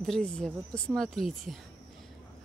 Друзья, вы посмотрите.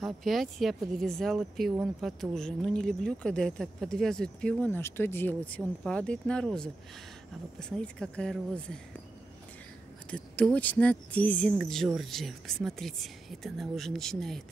Опять я подвязала пион потуже. Но не люблю, когда я так подвязывают пион, а что делать? Он падает на розу. А вы посмотрите, какая роза. Это точно тизинг Джорджи. Посмотрите, это она уже начинает,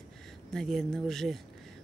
наверное, уже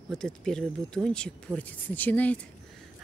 вот этот первый бутончик портится. Начинает.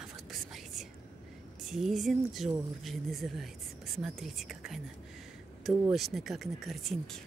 А вот посмотрите. Тизинг Джорджи называется. Посмотрите, какая она. Точно, как на картинке.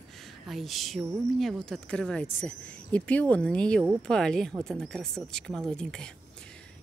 А еще у меня вот открывается. И пион на нее упали. Вот она, красоточка молоденькая.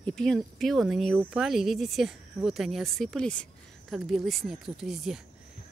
И пион, пион на нее упали. Видите, вот они осыпались, как белый снег тут везде.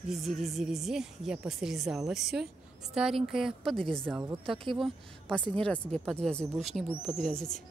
Везде, везде, везде. Я посрезала все старенькое, подвязала вот так его. Последний раз тебе подвязываю, больше не буду подвязывать.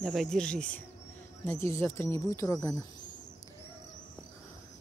Давай, держись. Надеюсь, завтра не будет урагана.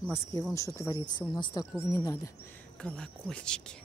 В Москве вон что творится. У нас такого не надо. Колокольчики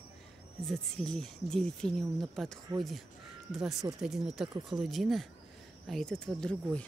зацвели. Дельфиниум на подходе. Два сорта. Один вот такой холодина, а этот вот другой.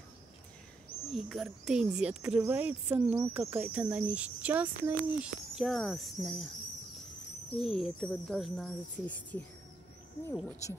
И гортензия открывается, но какая-то она несчастная, несчастная. И это вот должна зацвести. Не очень.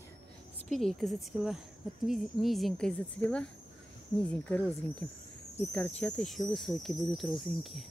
Спирейка зацвела. Вот низенькая зацвела. Низенькая розовеньким. И торчат еще высокие будут розовенькие.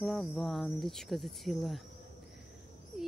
Лавандочка зацвела.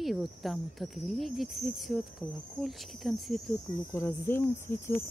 И вот там вот так велиги цветет, колокольчики там цветут, лукоразелм цветет,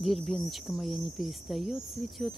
вербеночка моя не перестает цветет.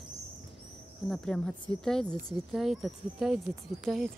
Она прям отцветает, зацветает, отцветает, зацветает.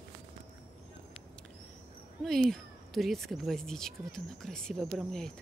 Ну и турецкая гвоздичка, вот она красиво обрамляет.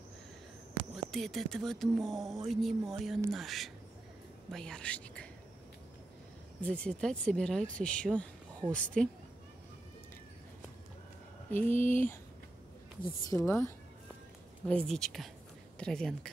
Вот этот вот мой, не мой, он наш боярышник. Зацветать собираются еще хосты. И зацвела гвоздичка, травянка.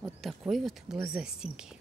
Вот такой вот глазастенький.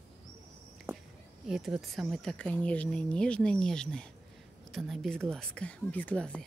И это вот самая такая нежная, нежная, нежная. Вот она без глазка, без глазы.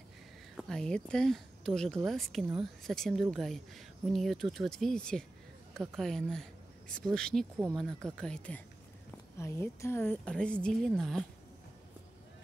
А это тоже глазки, но совсем другая. У нее тут вот видите, какая она, сплошняком она какая-то. А это разделена.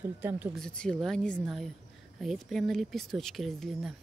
То ли там только зацвела, не знаю. А это прям на лепесточке разделена.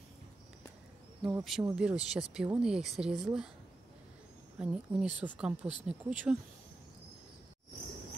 Ну, в общем, уберу сейчас пионы, я их срезала. Они унесу в компостную кучу.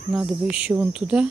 Надо бы еще вон туда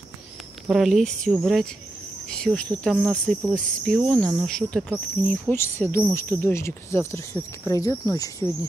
пролезть и убрать все, что там насыпалось с пиона, но что-то как-то не хочется. Я думаю, что дождик завтра все-таки пройдет ночью сегодня.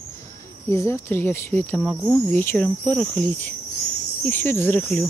И завтра я все это могу вечером порыхлить. И все это зарыхлю.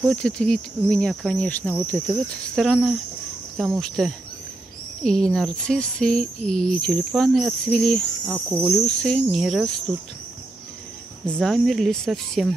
Вот этот вид у меня, конечно, вот эта вот сторона, потому что и нарциссы, и тюльпаны отцвели, а колюсы не растут. Замерли совсем.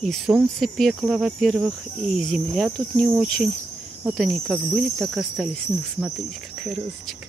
И солнце пекло, во-первых, и земля тут не очень. Вот они как были, так остались. Ну, смотрите, какая розочка.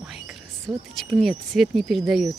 Ой, красоточка. Нет, цвет не передает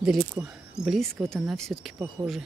далеко. Близко вот она все-таки похожа.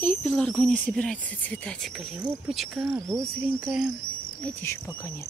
И пеларгония собирается цветать. Калиопочка, розовенькая. Эти еще пока нет.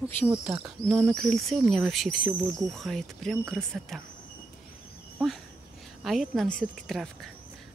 В общем, вот так. Ну а на крыльце у меня вообще все благоухает. Прям красота. О, а это, наверное, все-таки травка.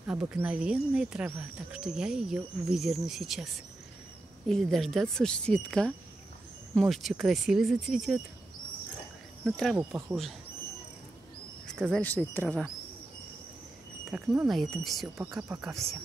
Обыкновенная трава. Так что я ее выдерну сейчас. Или дождаться уж цветка. Может, что красивый зацветет. На траву похоже. Сказали, что это трава. Так, ну на этом все. Пока-пока всем.